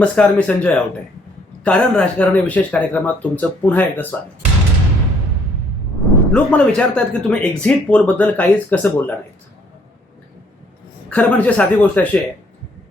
नमस्कार मी संजय आवटे. कारण राजकारण या विशेष कार्यक्रमात तुमचं पुन्हा एकदा स्वागत. लोक मला विचारतात की तुम्ही एक्झिट पोलबद्दल काहीच कसं बोलला नाहीत खरं म्हणजे साधी गोष्ट अशी आहे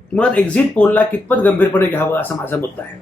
की मुळात एक्झिट पोलला कितपत गंभीरपणे घ्यावं असा माझा मुद्दा आहे.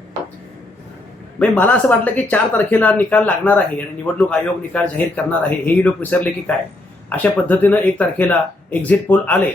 म्हणजे मला असं वाटलं की चार तारखेला निकाल लागणार आहे आणि निवडणूक आयोग निकाल जाहीर करणार आहे हेही लोक विसरले की काय? अशा पद्धतीनं एक तारखेला एक्झिट पोल आले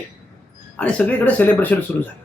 आणि सगळीकडे सेलिब्रेशन सुरू झालं.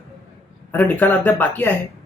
अरे निकाल अद्याप बाकी आहे.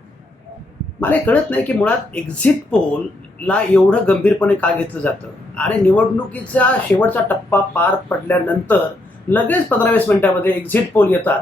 मला कळत नाही की मुळात एक्झिट पोलला एवढं गंभीरपणे का घेतलं जातं? आणि निवडणुकीचा शेवटचा टप्पा पार पडल्यानंतर लगेच पंधरा वीस मिनिटामध्ये एक्झिट पोल येतात.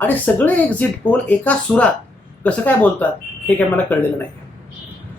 आणि सगळे एक्झिट पोल एका सुरात कसं काय बोलतात हे काय मला कळलेलं नाही.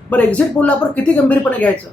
बरं एक्झिट पोलला आपण किती गंभीरपणे घ्यायचं?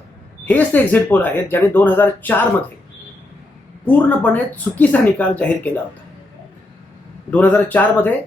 हेच ते एक्झिट पोल आहेत ज्याने दोन हजार चारमध्ये पूर्णपणे चुकीचा निकाल जाहीर केला होता. दोन हजार चारमध्ये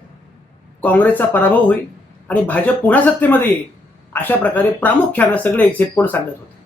काँग्रेसचा पराभव होईल. आणि भाजप पुन्हा सत्तेमध्ये येईल अशा प्रकारे प्रामुख्यानं सगळे एक्झिट पोल सांगत होते.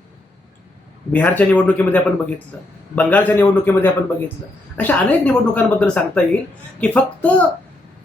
बिहारच्या निवडणुकीमध्ये आपण बघितलं बंगालच्या निवडणुकीमध्ये आपण बघितलं अशा अनेक निवडणुकांबद्दल सांगता येईल की फक्त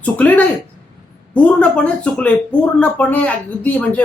चुकले नाहीत. पूर्णपणे चुकले पूर्णपणे अगदी म्हणजे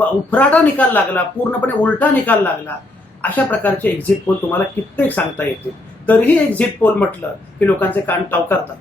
उफराटा निकाल लागला पूर्णपणे उलटा निकाल लागला अशा प्रकारचे एक्झिट पोल तुम्हाला कित्येक सांगता येतील. तरीही एक्झिट पोल म्हटलं की लोकांचे कान टावकारतात.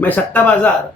म्हणजे सत्ता बाजार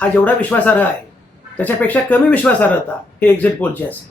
हा जेवढा विश्वासार्ह आहे त्याच्यापेक्षा कमी विश्वासार्हता हे एक्झिट पोलची असेल.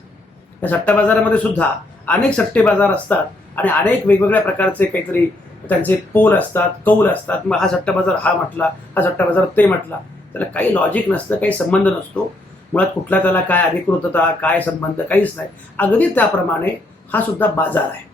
या सट्टा बाजारामध्ये सुद्धा अनेक सट्टे बाजार असतात आणि अनेक वेगवेगळ्या प्रकारचे काहीतरी त्यांचे पोल असतात कौल असतात. मग हा सट्टा बाजार हा म्हटला हा सट्टा बाजार ते म्हटला. त्याला काही लॉजिक नसतं काही संबंध नसतो. मुळात कुठला त्याला काय अधिकृतता काय संबंध काहीच नाही. अगदी त्याप्रमाणे हा सुद्धा बाजार आहे.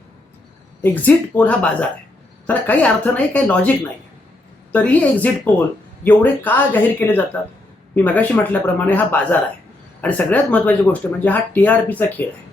एक्झिट पोल हा बाजार आहे. त्याला काही अर्थ नाही काही लॉजिक नाही. तरीही एक्झिट पोल एवढे का जाहीर केले जातात मी मगाशी म्हटल्याप्रमाणे हा बाजार आहे. आणि सगळ्यात महत्त्वाची गोष्ट म्हणजे हा टी आर पीचा खेळ आहे.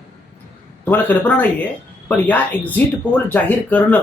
तुम्हाला कल्पना नाही आहे पण या एक्झिट पोल जाहीर करणं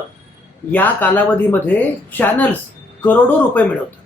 या कालावधीमध्ये चॅनल्स करोडो रुपये मिळवतात.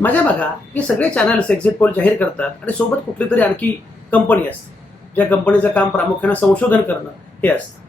माझ्या बघा की सगळे चॅनल्स एक्झिट पोल जाहीर करतात आणि सोबत कुठली तरी आणखी कंपनी असते. ज्या कंपनीचं काम प्रामुख्यानं संशोधन करणं हे असतं.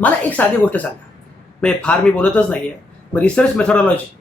मला एक साधी गोष्ट सांगा. म्हणजे फार मी बोलतच नाहीये. मग रिसर्च मेथॉडॉलॉजी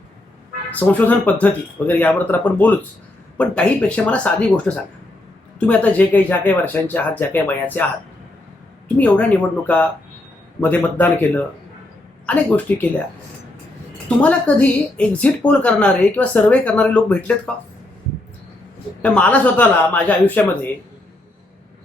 संशोधन पद्धती वगैरे यावर तर आपण बोलूच. पण काहीपेक्षा मला साधी गोष्ट सांगा. तुम्ही आता जे काही ज्या काही वर्षांचे आहात ज्या काही वयाचे आहात तुम्ही एवढ्या निवडणुकामध्ये मतदान केलं अनेक गोष्टी केल्या. तुम्हाला कधी एक्झिट पोल करणारे किंवा सर्वे करणारे लोक भेटलेत का? तर मला स्वतःला माझ्या आयुष्यामध्ये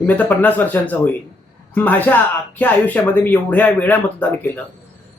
मी आता पन्नास वर्षांचा होईल माझ्या अख्ख्या आयुष्यामध्ये मी एवढ्या वेळा मतदान केलं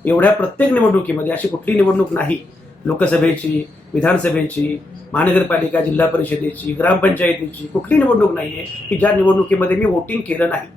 एवढ्या प्रत्येक निवडणुकीमध्ये अशी कुठली निवडणूक नाही. लोकसभेची विधानसभेची महानगरपालिका जिल्हा परिषदेची ग्रामपंचायतीची कुठली निवडणूक नाही आहे की ज्या निवडणुकीमध्ये मी वोटिंग केलं नाही.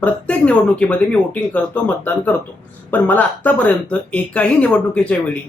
प्रत्येक निवडणुकीमध्ये मी वोटिंग करतो मतदान करतो. पण मला आत्तापर्यंत एकाही निवडणुकीच्या वेळी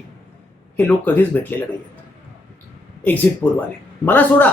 हे लोक कधीच भेटलेले नाही आहेत एक्झिट पोलवाले मला सोडा.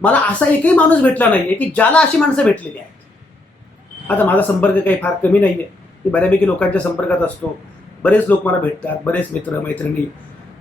मला असा एकही माणूस भेटला नाहीये की ज्याला अशी माणसं भेटलेली आहेत. आता माझा संपर्क काही फार कमी नाही आहे मी बऱ्यापैकी लोकांच्या संपर्कात असतो. बरेच लोक मला भेटतात बरेच मित्र मैत्रिणी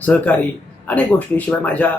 सहकारी अनेक गोष्टी शिवाय माझ्या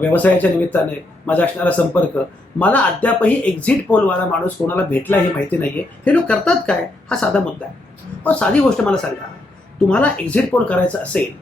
व्यवसायाच्या निमित्ताने माझा असणारा संपर्क मला अद्यापही एक्झिट पोलवाला माणूस कोणाला भेटला हे माहिती नाहीये. हे लोक करतात काय? हा साधा मुद्दा आहे. पण साधी गोष्ट मला सांगा. तुम्हाला एक्झिट पोल करायचं असेल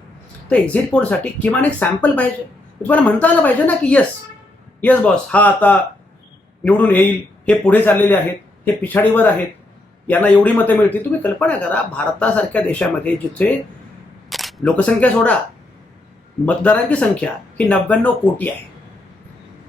तर एक्झिट पोलसाठी किमान एक सॅम्पल पाहिजे. तुम्हाला म्हणता आलं पाहिजे ना की येस येस बॉस हा आता निवडून येईल हे पुढे चाललेले आहेत हे पिछाडीवर आहेत यांना एवढी मतं मिळतील. तुम्ही कल्पना करा भारतासारख्या देशामध्ये जिथे लोकसंख्या सोडा मतदारांची संख्या ही नव्याण्णव कोटी आहे.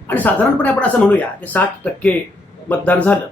आणि साधारणपणे आपण असं म्हणूया की साठ टक्के मतदान झालं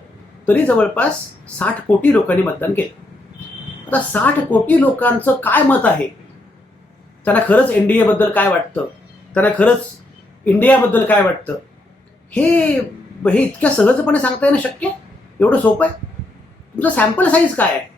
तरी जवळपास साठ कोटी लोकांनी मतदान केलं. आता साठ कोटी लोकांचं काय मत आहे? त्यांना खरंच एन डी एबद्दल काय वाटतं? त्यांना खरंच इंडियाबद्दल काय वाटतं? हे हे इतक्या सहजपणे सांगता येणं शक्य? एवढं सोपं आहे? तुमचं सॅम्पल साईज काय आहे?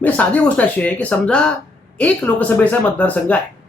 म्हणजे साधी गोष्ट अशी आहे की समजा एक लोकसभेचा मतदारसंघ आहे.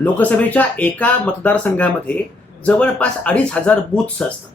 लोकसभेच्या एका मतदारसंघामध्ये जवळपास अडीच हजार बूथ्स असतात.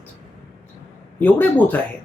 एवढे बूथ आहेत.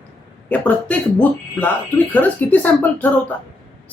या प्रत्येक बूथला तुम्ही खरंच किती सॅम्पल ठरवता?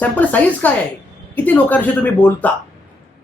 सॅम्पल साईज काय आहे? किती लोकांशी तुम्ही बोलता?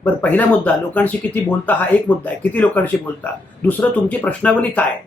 बरं पहिला मुद्दा लोकांशी किती बोलता हा एक मुद्दा आहे. किती लोकांशी बोलता? दुसरं तुमची प्रश्नावली काय आहे?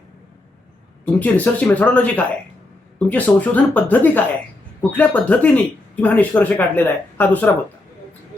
तुमची रिसर्च मेथॉडॉलॉजी काय आहे? तुमची संशोधन पद्धती काय आहे? कुठल्या पद्धतीने तुम्ही हा निष्कर्ष काढलेला आहे? हा दुसरा मुद्दा.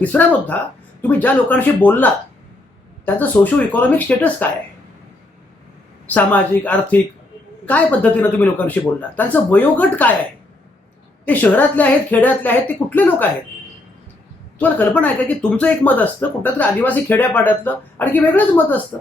तिसरा मुद्दा तुम्ही ज्या लोकांशी बोललात त्यांचं सोशो इकॉनॉमिक स्टेटस काय आहे? सामाजिक आर्थिक काय पद्धतीनं तुम्ही लोकांशी बोलला त्यांचं वयोगट काय आहे? ते शहरातले आहेत खेड्यातले आहेत ते कुठले लोक आहेत? तुम्हाला कल्पना आहे का की तुमचं एक मत असतं कुठल्या तरी आदिवासी खेड्यापाड्यातलं आणखी वेगळंच मत असतं?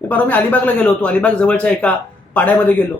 परवा मी अलिबागला गेलो होतो अलिबाग जवळच्या एका पाड्यामध्ये गेलो.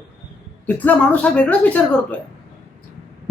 तिथला माणूस हा वेगळाच विचार करतोय.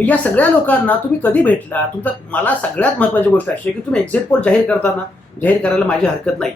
या सगळ्या लोकांना तुम्ही कधी भेटला? तुमचा मला सगळ्यात महत्वाची गोष्ट अशी आहे की तुम्ही एक्झिट पोल जाहीर करताना जाहीर करायला माझी हरकत नाही.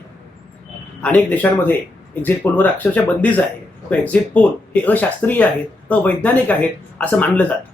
अनेक देशांमध्ये एक्झिट पोलवर अक्षरशः बंदीच आहे. तो एक्झिट पोल हे अशास्त्रीय आहेत अवैज्ञानिक आहेत असं मानलं जातं.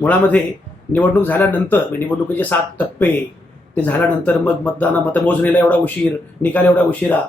मुळामध्ये निवडणूक झाल्यानंतर म्हणजे निवडणुकीचे सात टप्पे ते झाल्यानंतर मग मतदान मतमोजणीला एवढा उशीर निकाल एवढा उशिरा.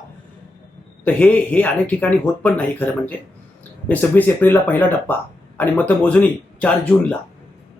तर हे हे अनेक ठिकाणी होत पण नाही खरं म्हणजे. म्हणजे सव्वीस एप्रिलला पहिला टप्पा आणि मतमोजणी चार जूनला.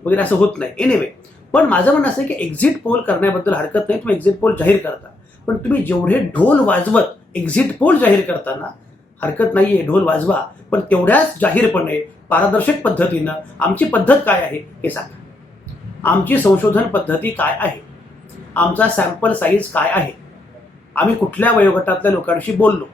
वगैरे असं होत नाही. एनिवे पण माझं म्हणणं असं आहे की एक्झिट पोल करण्याबद्दल हरकत नाही तुम्ही एक्झिट पोल जाहीर करता. पण तुम्ही जेवढे ढोल वाजवत एक्झिट पोल जाहीर करताना हरकत नाहीये ढोल वाजवा पण तेवढ्याच जाहीरपणे पारदर्शक पद्धतीनं आमची पद्धत काय आहे हे सांगा. आमची संशोधन पद्धती काय आहे? आमचा सॅम्पल साईज काय आहे? आम्ही कुठल्या वयोगटातल्या लोकांशी बोललो?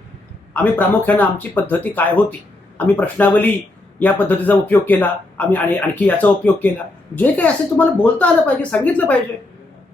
आम्ही प्रामुख्यानं आमची पद्धती काय होती? आम्ही प्रश्नावली या पद्धतीचा उपयोग केला आम्ही आणि आणखी याचा उपयोग केला. जे काही असेल तुम्हाला बोलता आलं पाहिजे सांगितलं पाहिजे.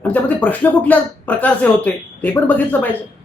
आणि त्यामध्ये प्रश्न कुठल्या प्रकारचे होते ते पण बघितलं पाहिजे.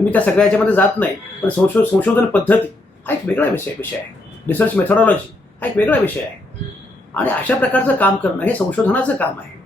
मी त्या सगळ्या याच्यामध्ये जात नाही पण संशो संशोधन पद्धती हा एक वेगळा विषय विषय आहे. रिसर्च मेथॉडॉलॉजी हा एक वेगळा विषय आहे. आणि अशा प्रकारचं काम करणं हे संशोधनाचं काम आहे.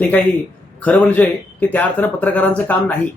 ते काही खरं म्हणजे ते त्या अर्थानं पत्रकारांचं काम नाही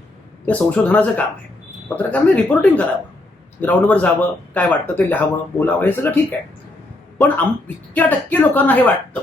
ते संशोधनाचं काम आहे. पत्रकारांनी रिपोर्टिंग करावं. ग्राउंडवर जावं काय वाटतं ते लिहावं बोलावं हे सगळं ठीक आहे. पण आम इतक्या टक्के लोकांना हे वाटतं.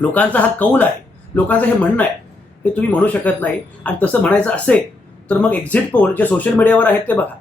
लोकांचा हा कौल आहे. लोकांचं हे म्हणणं आहे. हे तुम्ही म्हणू शकत नाही. आणि तसं म्हणायचं असेल तर मग एक्झिट पोल जे सोशल मीडियावर आहेत ते बघा.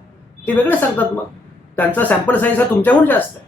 ते वेगळे सांगतात मग. त्यांचा सॅम्पल साईज हा तुमच्याहून जास्त आहे.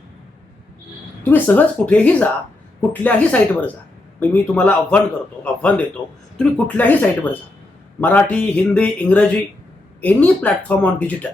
तुम्ही सहज कुठेही जा कुठल्याही साईटवर जा. मी तुम्हाला आव्हान करतो आव्हान देतो तुम्ही कुठल्याही साईटवर जा. मराठी हिंदी इंग्रजी एनी प्लॅटफॉर्म ऑन डिजिटल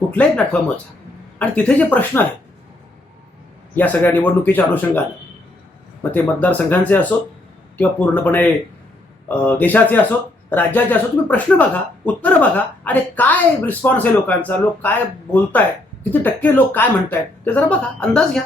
कुठल्याही प्लॅटफॉर्मवर जा. आणि तिथे जे प्रश्न आहेत या सगळ्या निवडणुकीच्या अनुषंगानं मग ते मतदारसंघांचे असोत किंवा पूर्णपणे देशाचे असोत राज्याचे असो तुम्ही प्रश्न बघा उत्तर बघा आणि काय रिस्पॉन्स आहे लोकांचा लोक काय बोलतायत किती टक्के लोक काय म्हणतायत ते जरा बघा अंदाज घ्या.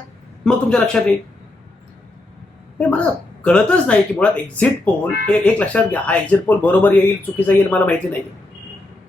मग तुमच्या लक्षात येईल. हे मला कळतच नाही की मुळात एक्झिट पोल हे एक लक्षात घ्या हा एक्झिट पोल बरोबर येईल चुकीचा येईल मला माहिती नाही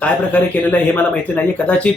काय प्रकारे केलेलं आहे हे मला माहिती नाही कदाचित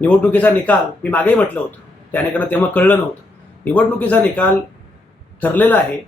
निवडणुकीचा निकाल मी मागेही म्हटलं होतं. त्याने कारण तेव्हा कळलं नव्हतं. निवडणुकीचा निकाल ठरलेला आहे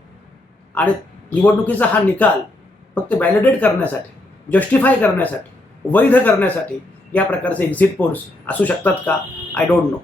आणि निवडणुकीचा हा निकाल फक्त व्हॅलिडेट करण्यासाठी जस्टिफाय करण्यासाठी वैध करण्यासाठी या प्रकारचे एक्झिट पोल्स असू शकतात का? आय डोंट नो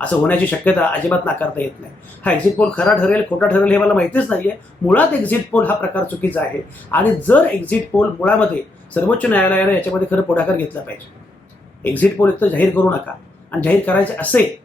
असं होण्याची शक्यता अजिबात नाकारता येत नाही. हा एक्झिट पोल खरा ठरेल खोटा ठरेल हे मला माहितीच नाही आहे मुळात एक्झिट पोल हा प्रकार चुकीचा आहे. आणि जर एक्झिट पोल मुळामध्ये सर्वोच्च न्यायालयानं याच्यामध्ये खरं पुढाकार घेतला पाहिजे. एक्झिट पोल एकतर जाहीर करू नका. आणि जाहीर करायचे असेल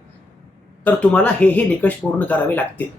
तर तुम्हाला हे हे निकष पूर्ण करावे लागतील.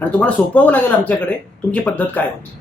आणि तुम्हाला सोपवावं लागेल आमच्याकडे तुमची पद्धत काय होती.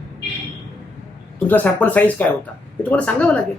तुमचा सॅम्पल साईज काय होता? हे तुम्हाला सांगावं लागेल.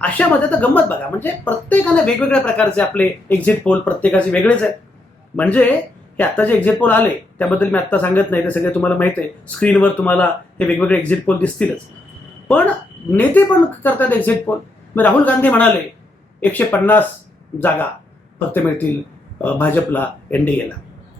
अशामध्ये तर गंमत बघा. म्हणजे प्रत्येकाने वेगवेगळ्या प्रकारचे आपले एक्झिट पोल प्रत्येकाचे वेगळेच आहेत. म्हणजे हे आता जे एक्झिट पोल आले त्याबद्दल मी आता सांगत नाही ते सगळे तुम्हाला माहिती आहे. स्क्रीनवर तुम्हाला हे वेगवेगळे एक्झिट पोल दिसतीलच. पण नेते पण करतात एक्झिट पोल मग राहुल गांधी म्हणाले एकशे पन्नास जागा फक्त मिळतील भाजपला एनडीएला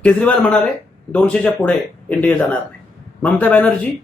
केजरीवाल म्हणाले दोनशेच्या पुढे एनडीए जाणार नाही. ममता बॅनर्जी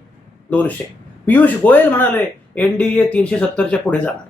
दोनशे. पियुष गोयल म्हणाले एनडीए तीनशे सत्तरच्या पुढे जाणार.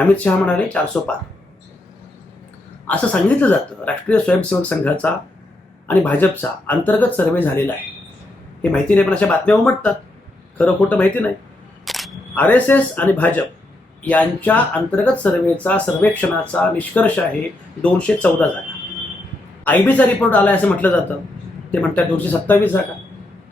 अमित शहा म्हणाले चारशे पार असं सांगितलं जातं. राष्ट्रीय स्वयंसेवक संघाचा आणि भाजपचा अंतर्गत सर्वे झालेला आहे. हे माहिती नाही पण अशा बातम्या उमटतात. खरं खोटं माहिती नाही. आर एस एस आणि भाजप यांच्या अंतर्गत सर्वेचा सर्वेक्षणाचा निष्कर्ष आहे दोनशे चौदा जागा. आय बीचा रिपोर्ट आला असं म्हटलं जातं. ते म्हणतात दोनशे सत्तावीस जागा.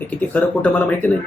ते किती खरं खोटं मला माहिती नाही.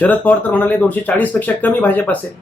शरद पवार तर म्हणाले दोनशे चाळीसपेक्षा कमी भाजप असेल.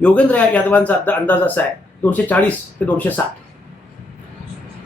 योगेंद्र यादवांचा अंदा- अंदाज असा आहे दोनशे चाळीस ते दोनशे साठ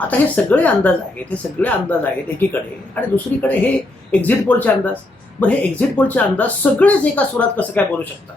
आता हे सगळे अंदाज आहेत हे सगळे अंदाज आहेत एकीकडे आणि दुसरीकडे हे एक्झिट पोलचे अंदाज. बरं हे एक्झिट पोलचे अंदाज सगळेच एका सुरात कसं काय बोलू शकतात?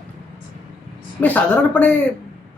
मी साधारणपणे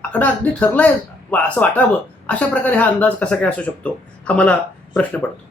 आकडा अगदी ठरलाय असं वाटावं अशा प्रकारे हा अंदाज कसा काय असू शकतो हा मला प्रश्न पडतो.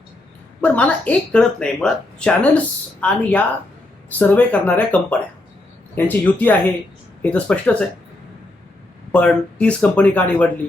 बरं मला एक कळत नाही. मुळात चॅनल्स आणि या सर्वे करणाऱ्या कंपन्या. यांची युती आहे हे तर स्पष्टच आहे. पण तीच कंपनी का निवडली?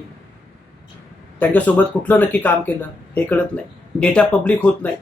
त्यांच्यासोबत कुठलं नक्की काम केलं हे कळत नाही. डेटा पब्लिक होत नाही.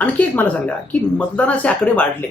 आणखी एक मला सांगा की मतदानाचे आकडे वाढले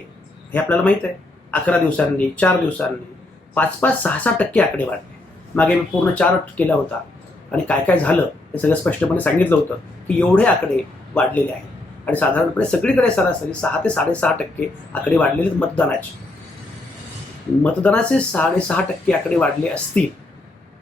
हे आपल्याला माहीत आहे. अकरा दिवसांनी चार दिवसांनी पाच पाच सहा सहा टक्के आकडे वाढले. मागे मी पूर्ण चार केला होता. आणि काय काय झालं हे सगळं स्पष्टपणे सांगितलं होतं की एवढे आकडे वाढलेले आहेत. आणि साधारणपणे सगळीकडे सरासरी सहा ते साडेसहा टक्के आकडे वाढलेले आहेत मतदानाचे. मतदानाचे साडेसहा टक्के आकडे वाढले असतील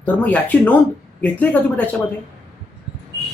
तर मग याची नोंद घेतली का तुम्ही त्याच्यामध्ये?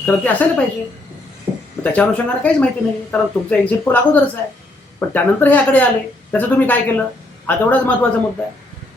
कारण ते असायला पाहिजे. त्याच्या अनुषंगाने काहीच माहिती नाही कारण तुमचा एक्झिट पोल अगोदरच आहे. पण त्यानंतर हे आकडे आले त्याचं तुम्ही काय केलं? हा तेवढाच महत्त्वाचा मुद्दा आहे.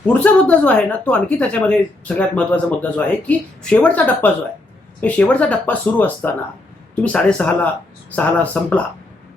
पुढचा मुद्दा जो आहे ना तो आणखी त्याच्यामध्ये सगळ्यात महत्त्वाचा मुद्दा जो आहे की शेवटचा टप्पा जो आहे. हे शेवटचा टप्पा सुरू असताना तुम्ही साडेसहाला सहाला संपला.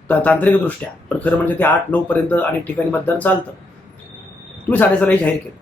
तर तांत्रिकदृष्ट्या. पण खरं म्हणजे ते आठ नऊ पर्यंत अनेक ठिकाणी मतदान चालतं. तुम्ही साडेसहालाही जाहीर केलं.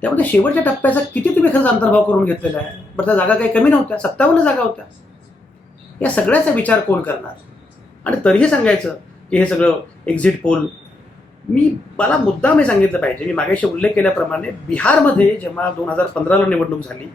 त्यामध्ये शेवटच्या टप्प्याचा किती तुम्ही खरंच अंतर्भाव करून घेतलेला आहे? बरं त्या जागा काही कमी नव्हत्या. सत्तावन्न जागा होत्या. या सगळ्याचा विचार कोण करणार? आणि तरीही सांगायचं की हे सगळं एक्झिट पोल मी मला मुद्दा मी सांगितलं पाहिजे. मी मागेशी उल्लेख केल्याप्रमाणे बिहारमध्ये जेव्हा दोन हजार पंधराला निवडणूक झाली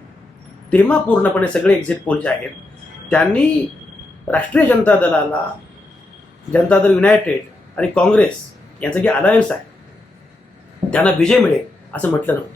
तेव्हा पूर्णपणे सगळे एक्झिट पोल जे आहेत त्यांनी राष्ट्रीय जनता दलाला जनता दल युनायटेड आणि काँग्रेस यांचं जे अलायन्स आहे त्यांना विजय मिळेल असं म्हटलं नव्हतं.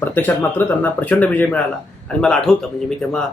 प्रत्यक्षात मात्र त्यांना प्रचंड विजय मिळाला. आणि मला आठवतं म्हणजे मी तेव्हा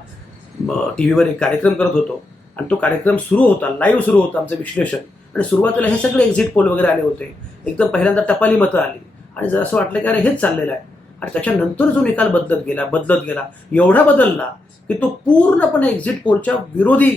टी व्हीवर एक कार्यक्रम करत होतो. आणि तो कार्यक्रम सुरू होता लाईव्ह सुरू होता आमचं विश्लेषण. आणि सुरुवातीला हे सगळे एक्झिट पोल वगैरे आले होते. एकदम पहिल्यांदा टपाली मतं आली. आणि जर असं वाटलं की अरे हेच चाललेलं आहे. आणि त्याच्यानंतर जो निकाल बदलत गेला बदलत गेला एवढा बदलला की तो पूर्णपणे एक्झिट पोलच्या विरोधी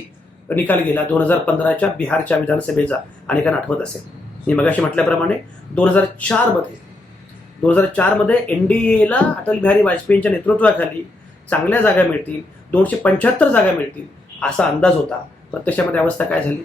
निकाल गेला दोन हजार पंधराच्या बिहारच्या विधानसभेचा अनेकांना आठवत असेल. मी मगाशी म्हटल्याप्रमाणे दोन हजार चारमध्ये दोन हजार चारमध्ये एन डी एला अटल बिहारी वाजपेयींच्या नेतृत्वाखाली चांगल्या जागा मिळतील दोनशे पंच्याहत्तर जागा मिळतील असा अंदाज होता. प्रत्यक्षामध्ये अवस्था काय झाली?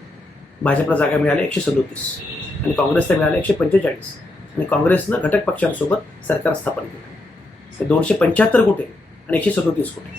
भाजपला जागा मिळाल्या एकशे सदोतीस आणि काँग्रेसला मिळाल्या एकशे पंचेचाळीस आणि काँग्रेसनं घटक पक्षांसोबत सरकार स्थापन केलं. दोनशे पंच्याहत्तर कुठे आणि एकशे सदोतीस कुठे?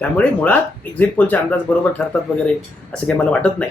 त्यामुळे मुळात एक्झिट पोलचे अंदाज बरोबर ठरतात वगैरे असं काही मला वाटत नाही.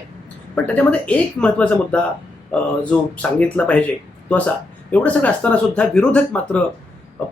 पण त्याच्यामध्ये एक महत्त्वाचा मुद्दा जो सांगितला पाहिजे तो असा एवढं सगळं असताना सुद्धा विरोधक मात्र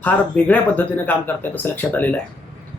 फार वेगळ्या पद्धतीने काम करतायत असं लक्षात आलेलं आहे.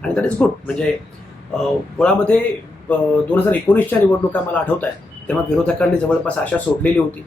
आणि दॅट इज गुड म्हणजे मुळामध्ये दोन हजार एकोणीसच्या निवडणुका मला आठवत आहेत तेव्हा विरोधकांनी जवळपास आशा सोडलेली होती.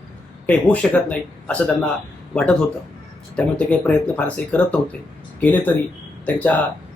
काही होऊ शकत नाही असं त्यांना वाटत होतं. त्यामुळे ते काही प्रयत्न फारसे करत नव्हते. केले तरी त्यांच्या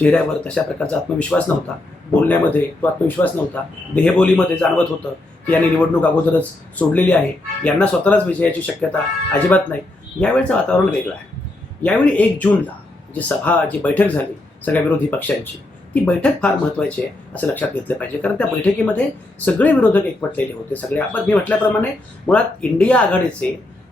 चेहऱ्यावर तशा प्रकारचा आत्मविश्वास नव्हता. बोलण्यामध्ये तो आत्मविश्वास नव्हता. देहबोलीमध्ये जाणवत होतं की यांनी निवडणूक अगोदरच सोडलेली आहे. यांना स्वतःलाच विजयाची शक्यता अजिबात नाही. यावेळचं वातावरण वेगळं आहे. यावेळी एक जूनला जी सभा जी बैठक झाली सगळ्या विरोधी पक्षांची ती बैठक फार महत्त्वाची आहे असं लक्षात घेतलं पाहिजे. कारण त्या बैठकीमध्ये सगळे विरोधक एकवटलेले होते सगळे आपण मी म्हटल्याप्रमाणे मुळात इंडिया आघाडीचे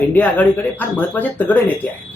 इंडिया आघाडीकडे फार महत्त्वाचे तगडे नेते आहेत.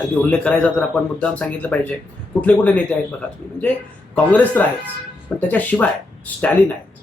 अगदी उल्लेख करायचा तर आपण मुद्दाम सांगितलं पाहिजे. कुठले कुठले नेते आहेत बघा तुम्ही? म्हणजे काँग्रेस तर आहेच पण त्याच्याशिवाय स्टॅलिन आहेत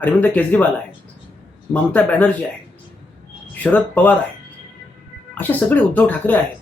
अरविंद केजरीवाल आहेत ममता बॅनर्जी आहेत शरद पवार आहेत असे सगळे उद्धव ठाकरे आहेत.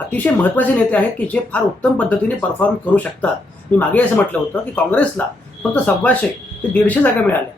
अतिशय महत्त्वाचे नेते आहेत की जे फार उत्तम पद्धतीने परफॉर्म करू शकतात. मी मागे असं म्हटलं होतं की काँग्रेसला फक्त सव्वाशे ते दीडशे जागा मिळाल्या.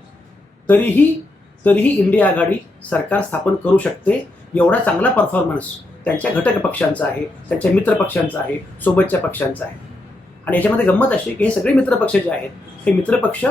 तरीही तरीही इंडिया आघाडी सरकार स्थापन करू शकते एवढा चांगला परफॉर्मन्स त्यांच्या घटक पक्षांचा आहे त्यांच्या मित्र पक्षांचा आहे सोबतच्या पक्षांचा आहे. आणि याच्यामध्ये गंमत अशी की हे सगळे मित्रपक्ष जे आहेत हे मित्रपक्ष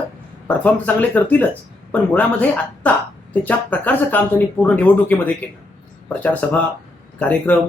परफॉर्म चांगले करतीलच पण मुळामध्ये आत्ता ते ज्या प्रकारचं काम त्यांनी पूर्ण निवडणुकीमध्ये केलं प्रचार सभा कार्यक्रम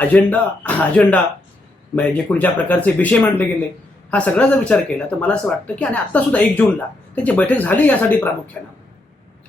अजेंडा अजेंडा म्हणजे कोणत्या ज्या प्रकारचे विषय मांडले गेले हा सगळा जर विचार केला तर मला असं वाटतं की आणि आत्ता सुद्धा एक जूनला त्यांची बैठक झाली यासाठी प्रामुख्यानं.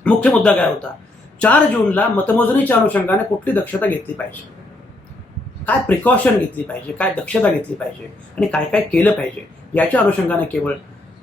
मुख्य मुद्दा काय होता? चार जूनला मतमोजणीच्या अनुषंगाने कुठली दक्षता घेतली पाहिजे? काय प्रिकॉशन घेतली पाहिजे? काय दक्षता घेतली पाहिजे? आणि काय काय केलं पाहिजे? याच्या अनुषंगाने केवळ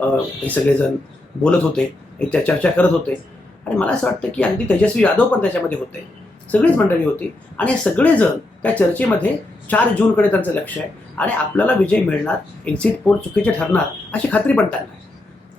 हे सगळेजण बोलत होते त्या चर्चा करत होते. आणि मला असं वाटतं की अगदी तेजस्वी यादव पण त्याच्यामध्ये होते. सगळीच मंडळी होती. आणि हे सगळेजण त्या चर्चेमध्ये चार जूनकडे त्यांचं लक्ष आहे. आणि आपल्याला विजय मिळणार एक्झिट पोल चुकीचे ठरणार अशी खात्री पण त्यांना आहे.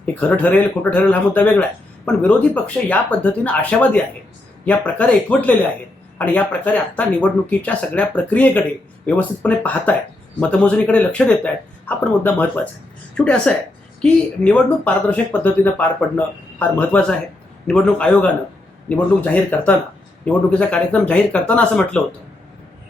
हे खरं ठरेल खोटं ठरेल हा मुद्दा वेगळा आहे. पण विरोधी पक्ष या पद्धतीनं आशावादी आहेत. या प्रकारे एकवटलेले आहेत. आणि या प्रकारे आत्ता निवडणुकीच्या सगळ्या प्रक्रियेकडे व्यवस्थितपणे पाहतायत मतमोजणीकडे लक्ष देत आहेत हा पण मुद्दा महत्त्वाचा आहे. शेवटी असं आहे की निवडणूक पारदर्शक पद्धतीनं पार पडणं फार महत्त्वाचं आहे. निवडणूक आयोगानं निवडणूक जाहीर करताना निवडणुकीचा कार्यक्रम जाहीर करताना असं म्हटलं होतं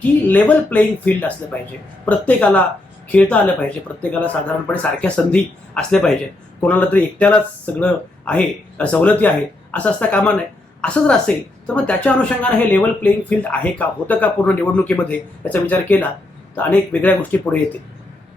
की लेवल प्लेईंग फील्ड असलं पाहिजे. प्रत्येकाला खेळता आलं पाहिजे. प्रत्येकाला साधारणपणे सारख्या संधी असल्या पाहिजेत. कोणाला तरी एकट्यालाच सगळं आहे सवलती आहेत असं असता कामा नये. असं जर असेल तर मग त्याच्या अनुषंगाने हे लेवल प्लेईंग फील्ड आहे का? होतं का पूर्ण निवडणुकीमध्ये? याचा विचार केला तर अनेक वेगळ्या गोष्टी पुढे येतील.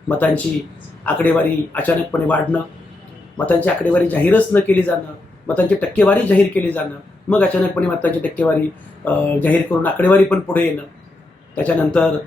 मतांची आकडेवारी अचानकपणे वाढणं मतांची आकडेवारी जाहीरच न केली जाणं मतांची टक्केवारी जाहीर केली जाणं मग अचानकपणे मतांची टक्केवारी जाहीर करून आकडेवारी पण पुढे येणं. त्याच्यानंतर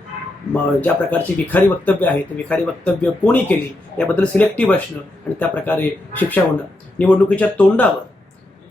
ज्या प्रकारची विखारी वक्तव्य आहे ते विखारी वक्तव्य कोणी केली याबद्दल सिलेक्टिव्ह असणं आणि त्या प्रकारे शिक्षा होणं. निवडणुकीच्या तोंडावर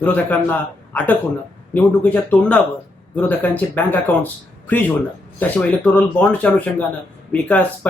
विरोधकांना अटक होणं निवडणुकीच्या तोंडावर विरोधकांचे बँक अकाउंट्स फ्रीज होणं त्याशिवाय इलेक्टोरल बॉन्डच्या अनुषंगानं विकास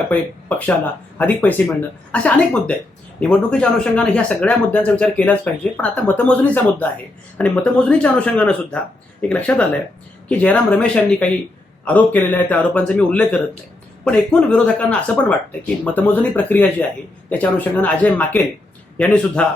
पक्षाला अधिक पैसे मिळणं असे अनेक मुद्दे आहेत. निवडणुकीच्या अनुषंगानं ह्या सगळ्या मुद्द्यांचा विचार केलाच पाहिजे पण आता मतमोजणीचा मुद्दा आहे. आणि मतमोजणीच्या अनुषंगानं सुद्धा एक लक्षात आलंय की जयराम रमेश यांनी काही आरोप केलेले आहेत त्या आरोपांचा मी उल्लेख करत नाही. पण एकूण विरोधकांना असं पण वाटतं की मतमोजणी प्रक्रिया जी आहे त्याच्या अनुषंगाने अजय माकेल यांनी सुद्धा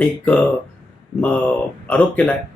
एक आरोप केला आहे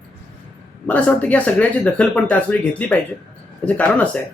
मला असं वाटतं की या सगळ्याची दखल पण त्याचवेळी घेतली पाहिजे. त्याचं कारण असं आहे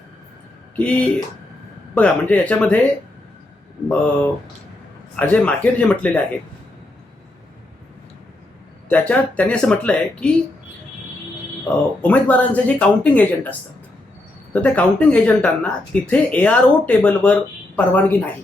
की बघा म्हणजे याच्यामध्ये अजय माकेल जे म्हटलेले आहेत त्याच्यात त्यांनी असं म्हटलं आहे की उमेदवारांचे जे काउंटिंग एजंट असतात तर त्या काउंटिंग एजंटांना तिथे ए आर ओ टेबलवर परवानगी नाही.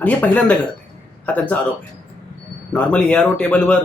आणि हे पहिल्यांदा घडत आहे हा त्यांचा आरोप आहे. नॉर्मली ए आर ओ टेबलवर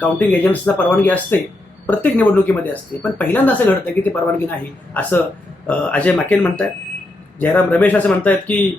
काउंटिंग एजंट्सला परवानगी असते प्रत्येक निवडणुकीमध्ये असते. पण पहिल्यांदा असं घडतं की ती परवानगी नाही. असं अजय अजय म्हणत म्हणतायत जयराम रमेश असं म्हणतायत की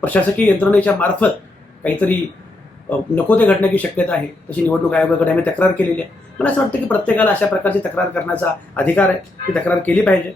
प्रशासकीय यंत्रणेच्या मार्फत काहीतरी नको ते घडण्याची शक्यता आहे. तशी निवडणूक आयोगाकडे आम्ही तक्रार केलेली आहे. मला असं वाटतं की प्रत्येकाला अशा प्रकारची तक्रार करण्याचा अधिकार आहे. ती तक्रार केली पाहिजे.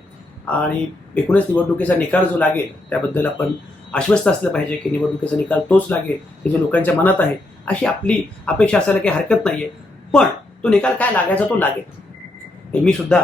आणि एकूणच निवडणुकीचा निकाल जो लागेल त्याबद्दल आपण आश्वस्त असलं पाहिजे की निवडणुकीचा निकाल तोच लागेल की जो लोकांच्या मनात आहे. अशी आपली अपेक्षा असायला काही हरकत नाहीये. पण तो निकाल काय लागायचा तो लागेल. मी सुद्धा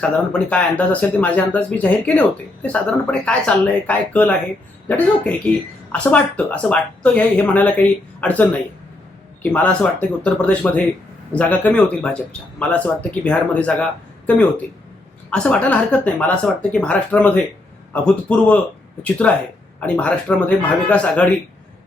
साधारणपणे काय अंदाज असेल ते माझे अंदाज मी जाहीर केले होते. ते साधारणपणे काय चाललंय काय कल आहे दॅट इज ओके की असं वाटतं असं वाटतं हे हे म्हणायला काही अडचण नाही. की मला असं वाटतं की उत्तर प्रदेशमध्ये जागा कमी होतील भाजपच्या. मला असं वाटतं की बिहारमध्ये जागा कमी होतील. असं वाटायला हरकत नाही. मला असं वाटतं की महाराष्ट्रामध्ये अभूतपूर्व चित्र आहे आणि महाराष्ट्रामध्ये महाविकास आघाडी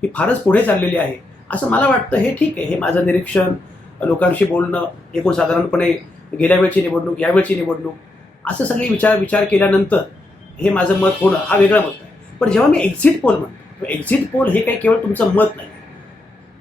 ही फारच पुढे चाललेली आहे. असं मला वाटतं. हे ठीक आहे. हे माझं निरीक्षण लोकांशी बोलणं एकूण साधारणपणे गेल्या वेळची निवडणूक यावेळची निवडणूक असं सगळे विचार विचार केल्यानंतर हे माझं मत होणं हा वेगळा मत आहे. पण जेव्हा मी एक्झिट पोल म्हणतो एक्झिट पोल हे काही केवळ तुमचं मत नाही.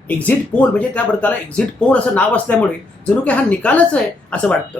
एक्झिट पोल म्हणजे त्याबरोबर त्याला एक्झिट पोल असं नाव असल्यामुळे जणू काही हा निकालच आहे असं वाटतं.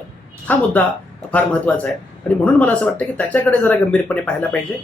हा मुद्दा फार महत्त्वाचा आहे. आणि म्हणून मला असं वाटतं की त्याच्याकडे जरा गंभीरपणे पाहायला पाहिजे.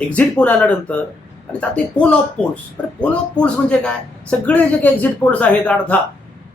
एक्झिट पोल आल्यानंतर आणि त्यात ते पोल ऑफ पोल्स बरं पोल ऑफ पोल्स म्हणजे काय? सगळे जे काही एक्झिट पोल्स आहेत अर्धा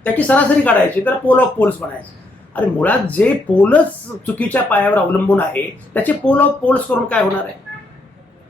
त्याची सरासरी काढायची त्याला पोल ऑफ पोल्स म्हणायचे. आणि मुळात जे पोलच चुकीच्या पायावर अवलंबून आहे त्याचे पोल ऑफ पोल्स करून काय होणार आहे?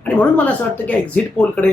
आणि म्हणून मला असं वाटतं की एक्झिट पोलकडे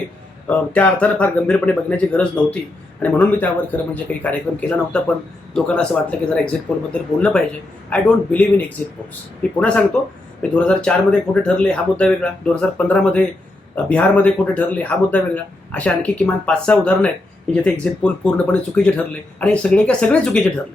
त्या अर्थानं फार गंभीरपणे बघण्याची गरज नव्हती. आणि म्हणून मी त्यावर खरं म्हणजे काही कार्यक्रम केला नव्हता पण लोकांना असं वाटलं की जरा एक्झिट पोलबद्दल बोललं पाहिजे. I don't believe in exit polls मी पुन्हा सांगतो मी दोन हजार चारमध्ये कुठे ठरले हा मुद्दा वेगळा दोन हजार पंधरामध्ये बिहारमध्ये कुठे ठरले हा मुद्दा वेगळा. अशा आणखी किमान पाच सहा उदाहरणं आहेत की जिथे एक्झिट पोल पूर्णपणे चुकीचे ठरले आणि सगळे काय सगळे चुकीचे ठरले.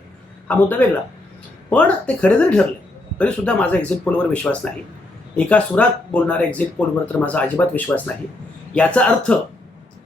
हा मुद्दा वेगळा. पण ते खरे जरी ठरले तरी सुद्धा माझा एक्झिट पोलवर विश्वास नाही. एका सुरात बोलणाऱ्या एक्झिट पोलवर तर माझा अजिबात विश्वास नाही. याचा अर्थ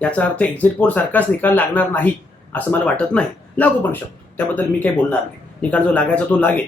याचा अर्थ एक्झिट पोल सारखाच निकाल लागणार नाही असं मला वाटत नाही. लागू पण शकतो. त्याबद्दल मी काही बोलणार नाही. निकाल जो लागायचा तो लागेल.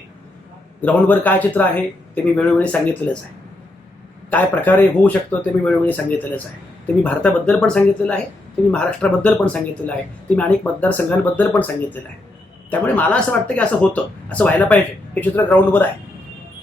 ग्राउंडवर काय चित्र आहे ते मी वेळोवेळी सांगितलेलंच आहे. काय प्रकारे होऊ शकतं ते मी वेळोवेळी सांगितलेलंच आहे. ते मी भारताबद्दल पण सांगितलेलं आहे ते मी महाराष्ट्राबद्दल पण सांगितलेलं आहे ते मी अनेक मतदारसंघांबद्दल पण सांगितलेलं आहे. त्यामुळे मला असं वाटतं की असं होतं असं व्हायला पाहिजे. हे चित्र ग्राउंडवर आहे.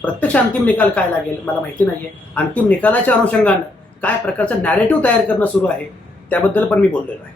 प्रत्यक्ष अंतिम निकाल काय लागेल मला माहिती नाहीये. अंतिम निकालाच्या अनुषंगानं काय प्रकारचं नॅरेटिव्ह तयार करणं सुरू आहे त्याबद्दल पण मी बोललेलो आहे.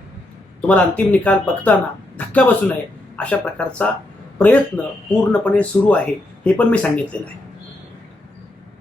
तुम्हाला अंतिम निकाल बघताना धक्का बसू नये अशा प्रकारचा प्रयत्न पूर्णपणे सुरू आहे हे पण मी सांगितलेलं आहे.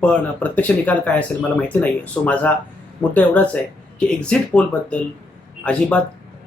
पण प्रत्यक्ष निकाल काय असेल मला माहिती नाही सो माझा मुद्दा एवढाच आहे की एक्झिट पोलबद्दल अजिबात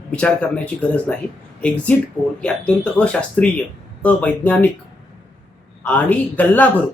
विचार करण्याची गरज नाही. एक्झिट पोल ही अत्यंत अशास्त्रीय अवैज्ञानिक आणि गल्लाभरू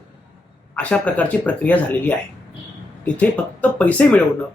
अशा प्रकारची प्रक्रिया झालेली आहे. तिथे फक्त पैसे मिळवणं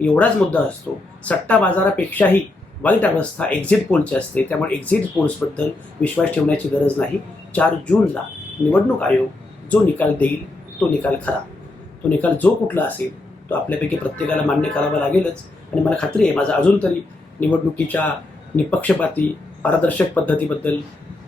एवढाच मुद्दा असतो. सट्टा बाजारापेक्षाही वाईट अवस्था एक्झिट पोलची असते. त्यामुळे एक्झिट पोल्सबद्दल विश्वास ठेवण्याची गरज नाही. चार जूनला निवडणूक आयोग जो निकाल देईल तो निकाल खरा. तो निकाल जो कुठला असेल तो आपल्यापैकी प्रत्येकाला मान्य करावा लागेलच. आणि मला खात्री आहे माझा अजून तरी निवडणुकीच्या निपक्षपाती पारदर्शक पद्धतीबद्दल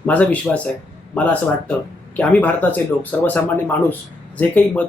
माझा विश्वास आहे. मला असं वाटतं की आम्ही भारताचे लोक सर्वसामान्य माणूस जे काही मत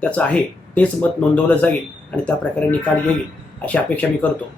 त्याचं आहे तेच मत नोंदवलं जाईल आणि त्या प्रकारे निकाल येईल अशी अपेक्षा मी करतो.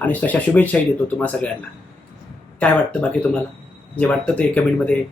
आणि तशा शुभेच्छाही देतो तुम्हा सगळ्यांना. काय वाटतं बाकी तुम्हाला? जे वाटतं ते कमेंटमध्ये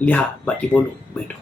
लिहा बाकी बोलू भेटू.